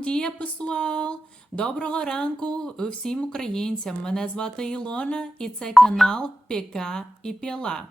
Bom dia! Доброго ранку всім українцям. Мене звати Ілона і це канал Піка і Піла.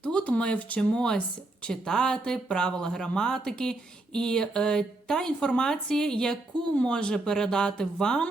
Тут ми вчимось читати правила граматики і е, та інформація, яку може передати вам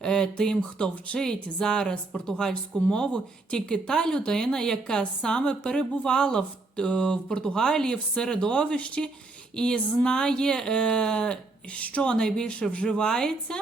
е, тим, хто вчить зараз португальську мову, тільки та людина, яка саме перебувала в, е, в Португалії в середовищі і знає, е, що найбільше вживається,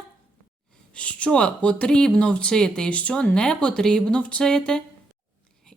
що потрібно вчити і що не потрібно вчити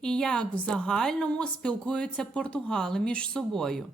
і як в загальному спілкуються португали між собою.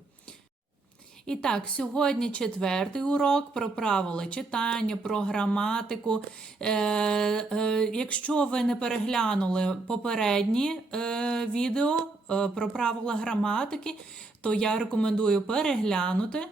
І так, сьогодні четвертий урок про правила читання, про граматику. Е, е, якщо ви не переглянули попередні е, відео е, про правила граматики, то я рекомендую переглянути.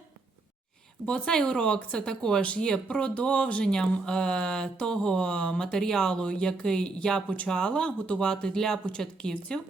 Бо цей урок це також є продовженням е, того матеріалу, який я почала готувати для початківців.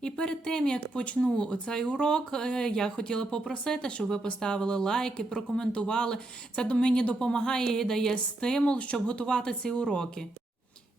І перед тим як почну цей урок, е, я хотіла попросити, щоб ви поставили лайки, прокоментували. Це мені допомагає і дає стимул, щоб готувати ці уроки.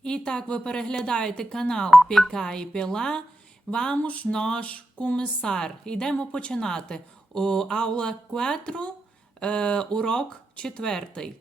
І так ви переглядаєте канал Піка і Піла. Vamos nós começar. Йдемо починати. О, Аула 4, е, урок четвертий.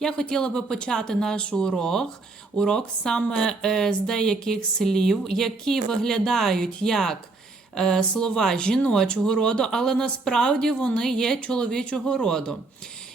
Я хотіла би почати наш урок, урок саме е, з деяких слів, які виглядають як е, слова жіночого роду, але насправді вони є чоловічого роду.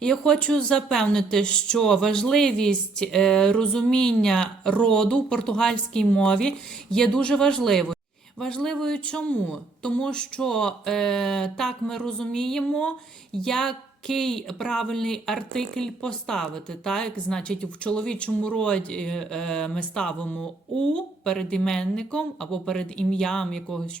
Я хочу запевнити, що важливість е, розуміння роду в португальській мові є дуже важливою. Важливою чому? Тому що е, так ми розуміємо, який правильний артикль поставити. Так? Значить, в чоловічому роді е, ми ставимо у перед іменником або перед ім'ям якогось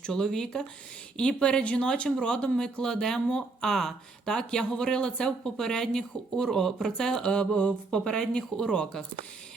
чоловіка, і перед жіночим родом ми кладемо А. Так, я говорила це в попередніх уро... про це е, в попередніх уроках.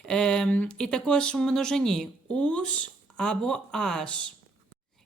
Е, і також в множині уж або аж.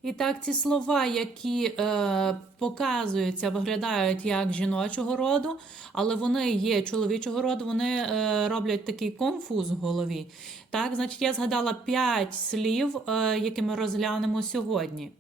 І так, ці слова, які е, показуються, виглядають як жіночого роду, але вони є чоловічого роду, вони е, роблять такий конфуз в голові. Так, значить, я згадала п'ять слів, е, які ми розглянемо сьогодні.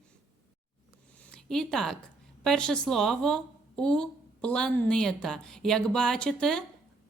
І так, перше слово у планета. Як бачите,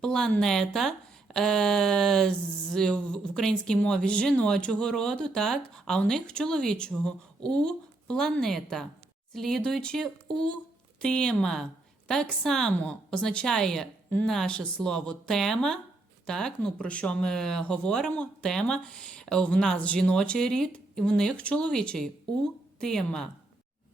планета. Е, з- В українській мові жіночого роду, так, а у них чоловічого у планета. Слідуючи у тема. Так само означає наше слово тема. Так, ну про що ми говоримо? Тема. В нас жіночий рід, і в них чоловічий у тема.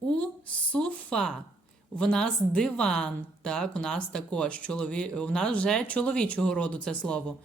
У суфа. В нас диван, так, у нас також чолові... у нас вже чоловічого роду це слово.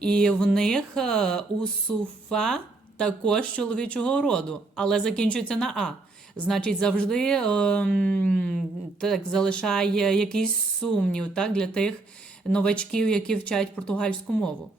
І в них е, у суфа також чоловічого роду, але закінчується на А. Значить, завжди ем, так, залишає якийсь сумнів так, для тих новачків, які вчать португальську мову.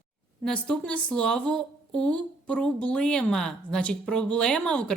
Наступне слово у проблема. Значить, проблема в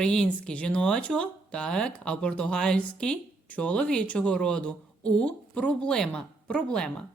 жіночого, так, а в португальській чоловічого роду. У проблема. Проблема.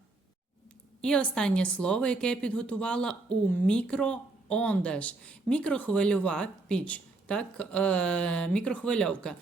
І останнє слово, яке я підготувала у мікроондаж. Мікрохвильова піч, так, е, мікрохвильовка.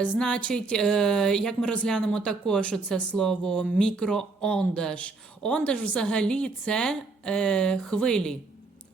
Значить, е, як ми розглянемо також це слово мікроондаж. Ондаж взагалі це е, хвилі.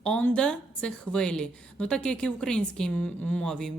Онда це хвилі. Ну, так як і в українській мові.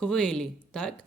Мікрохвилі. Так?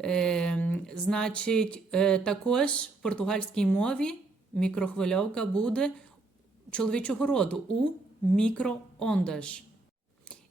Е, значить, е, також в португальській мові мікрохвильовка буде чоловічого роду у мікроондаж.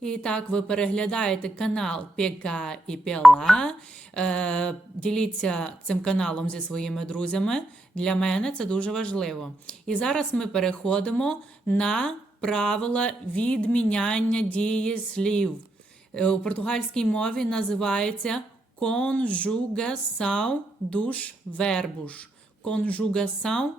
І так, ви переглядаєте канал Піка і Піла. Е, діліться цим каналом зі своїми друзями. Для мене це дуже важливо. І зараз ми переходимо на правила відміняння дії слів. Е, У португальській мові називається conjugação dos verbos. Conjugação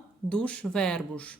dos verbos.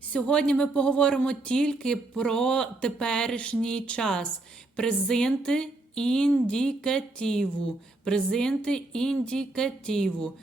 Сьогодні ми поговоримо тільки про теперішній час. Презенти індикативу. Презенти індикативу.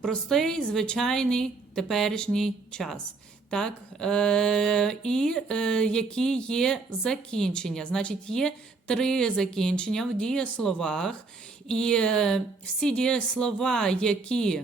Простий, звичайний теперішній час. Так? Е, і е, які є закінчення. Значить, є три закінчення в дієсловах, і е, всі дієслова, які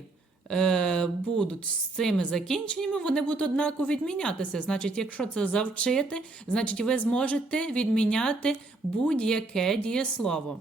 е, будуть з цими закінченнями, вони будуть однаково відмінятися. Значить, якщо це завчити, значить ви зможете відміняти будь-яке дієслово.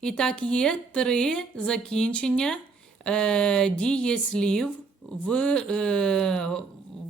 І так, є три закінчення е, дієслів в, е,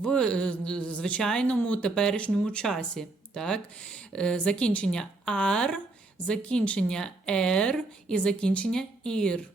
в е, звичайному теперішньому часі. Так? Е, закінчення ар, закінчення ер і закінчення ір.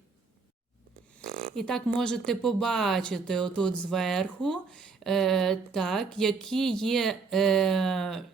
І так можете побачити отут зверху, е, так, які є е,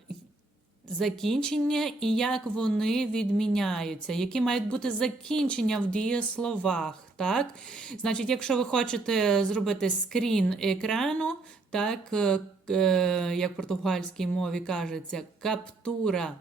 закінчення і як вони відміняються, які мають бути закінчення в дієсловах. Так? Значить, якщо ви хочете зробити скрін екрану, так, е, е, як в португальській мові кажеться, каптура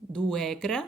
дуекра,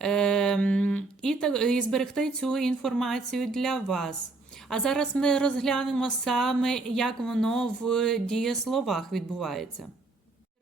ем, і, і зберегти цю інформацію для вас. А зараз ми розглянемо саме, як воно в дієсловах відбувається.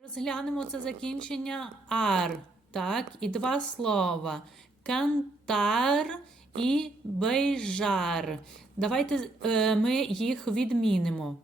Розглянемо це закінчення ар, так, і два слова: кантар і бейжар. Давайте е, ми їх відмінимо.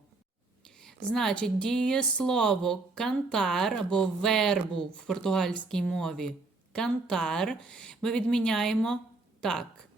Значить, дієслово кантар або вербу в португальській мові кантар ми відміняємо так.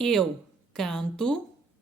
Eu canto,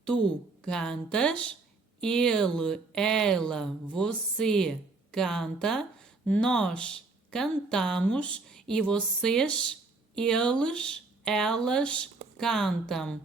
tu cantas, ele, ela, você canta, nós cantamos e vocês, eles, elas cantam.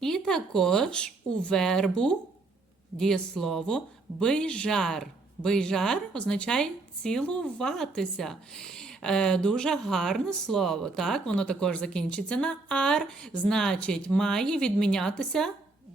І також у вербу дієслово бейжар. Бейжар означає цілуватися. Е, дуже гарне слово. Так? Воно також закінчиться на ар, значить, має відмінятися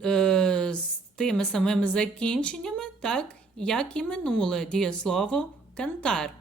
е, з тими самими закінченнями, так, як і минуле дієслово кантар.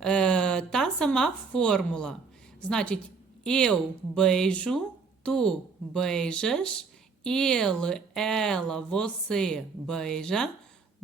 Е, та сама формула. Значить, eu beijo, tu beijas, ele, ela, você beija,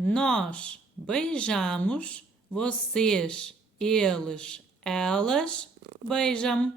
nós beijamos, vocês, eles, elas beijam.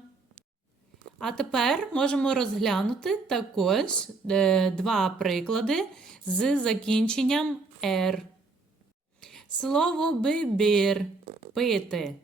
А тепер можемо розглянути також е, два приклади з закінченням «ер». Слово beber – пити.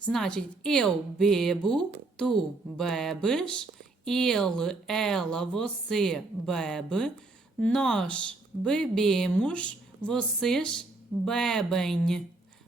Значить, eu bebo, tu bebes, ele, ela, você bebe, nós bebemos, vocês bebem.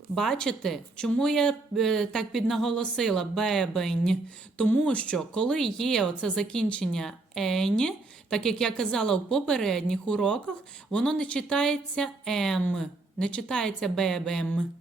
Бачите, чому я е, так піднаголосила бебень? Тому що коли є оце закінчення ень, так як я казала в попередніх уроках, воно не читається ем, не читається бебем.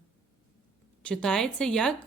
Читається як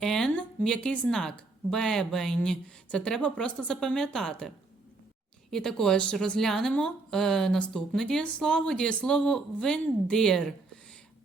ен м'який знак. Бебень. Це треба просто запам'ятати. І також розглянемо е, наступне дієслово дієслово вендир.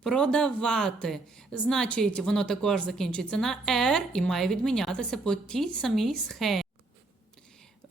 Продавати. Значить, воно також закінчується на «ер» і має відмінятися по тій самій схемі.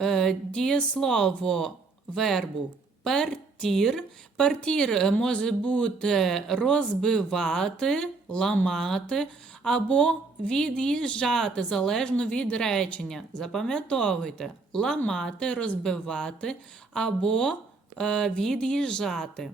Е, дієслово вербу партір. Партір е, може бути розбивати, ламати або від'їжджати залежно від речення. Запам'ятовуйте, ламати, розбивати або е, від'їжджати.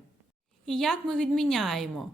І як ми відміняємо?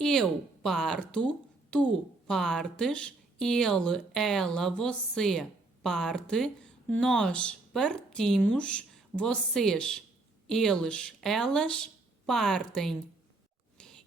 Eu parto, tu partes, ele, ela, você parte, nós partimos, vocês, eles, elas partem.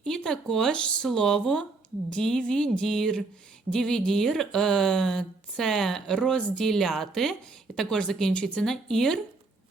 І також слово дівідір. Дівідір е, це розділяти, і також закінчується на ір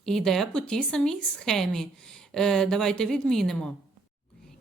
і йде по тій самій схемі. Е, давайте відмінимо.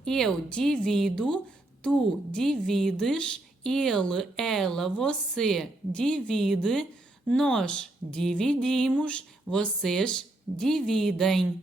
Eu divido, tu divides, ele, ela, você divide, nós dividimos, vocês dividem.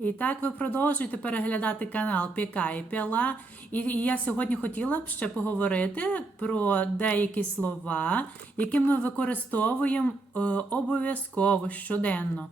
І так ви продовжуєте переглядати канал Піка і Піла. І я сьогодні хотіла б ще поговорити про деякі слова, які ми використовуємо е, обов'язково щоденно.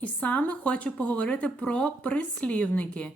І саме хочу поговорити про прислівники.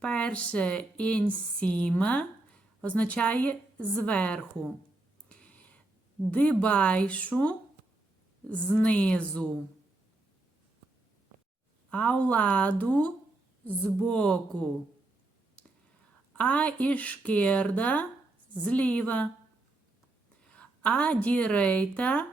Перше cima означає зверху. Дебайшу знизу. Ao lado збоку. À esquerda зліва. À direita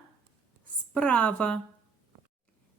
справа.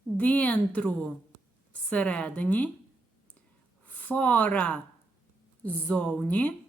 Dentro всередині. Fora ззовні.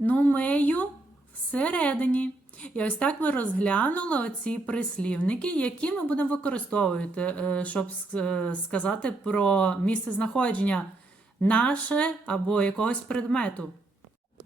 No meio всередині. І ось так ми розглянули оці прислівники, які ми будемо використовувати, е, щоб е, сказати про місце знаходження наше або якогось предмету.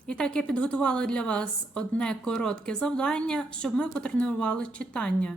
І так я підготувала для вас одне коротке завдання, щоб ми потренували читання.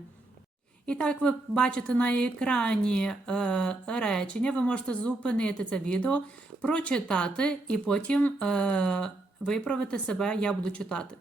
І так ви бачите на екрані е, речення, ви можете зупинити це відео, прочитати і потім е, виправити себе. Я буду читати.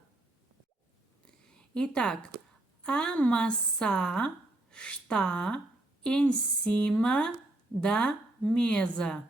І так, a maçã está em cima da mesa.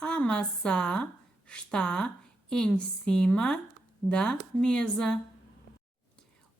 A maçã está em cima da mesa.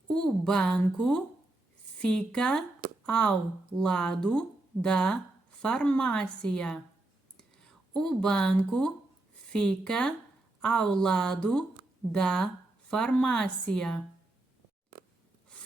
O banco fica ao lado da farmácia. O banco fica ao lado da farmácia.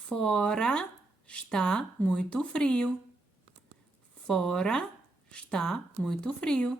Fora está muito frio. Fora está muito frio.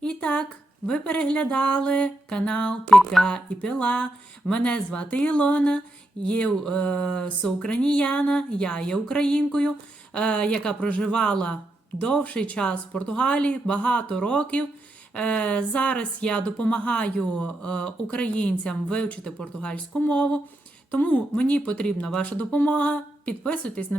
І так, ви переглядали канал Піка і Пила. Мене звати Ілона, є е, соукраїняна, я є українкою, е, яка проживала довший час в Португалії, багато років. Е, зараз я допомагаю е, українцям вивчити португальську мову. Тому мені потрібна ваша допомога. Підписуйтесь на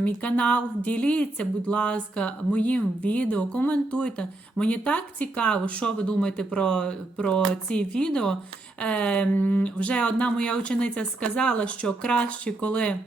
мій канал, діліться, будь ласка, моїм відео, коментуйте. Мені так цікаво, що ви думаєте про, про ці відео. Ем, вже одна моя учениця сказала, що краще, коли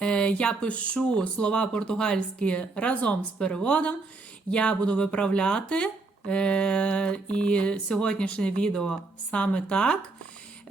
е, я пишу слова португальські разом з переводом, я буду виправляти. Е, і сьогоднішнє відео саме так.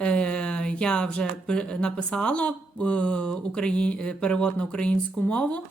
Е, я вже написала е, перевод на українську мову.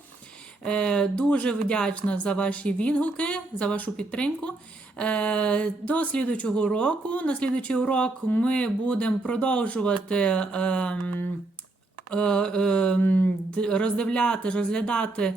Е, Дуже вдячна за ваші відгуки, за вашу підтримку. До слідучого року. На слідучий урок ми будемо продовжувати ем, ем, роздивляти, розглядати,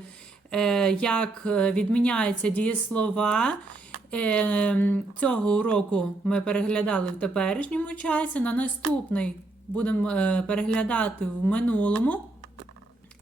як відміняються дієслова. Е, Цього уроку ми переглядали в теперішньому часі. На наступний будемо е, переглядати в минулому.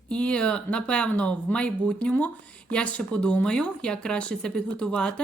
І, е, напевно, в майбутньому я ще подумаю, як краще це підготувати.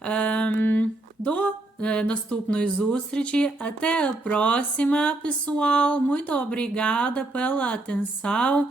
Ем, до е, наступної зустрічі. Até a próxima, pessoal. Muito obrigada pela atenção.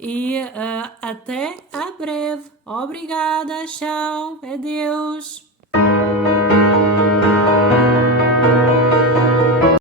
E até a breve. Obrigada, tchau. Adeus.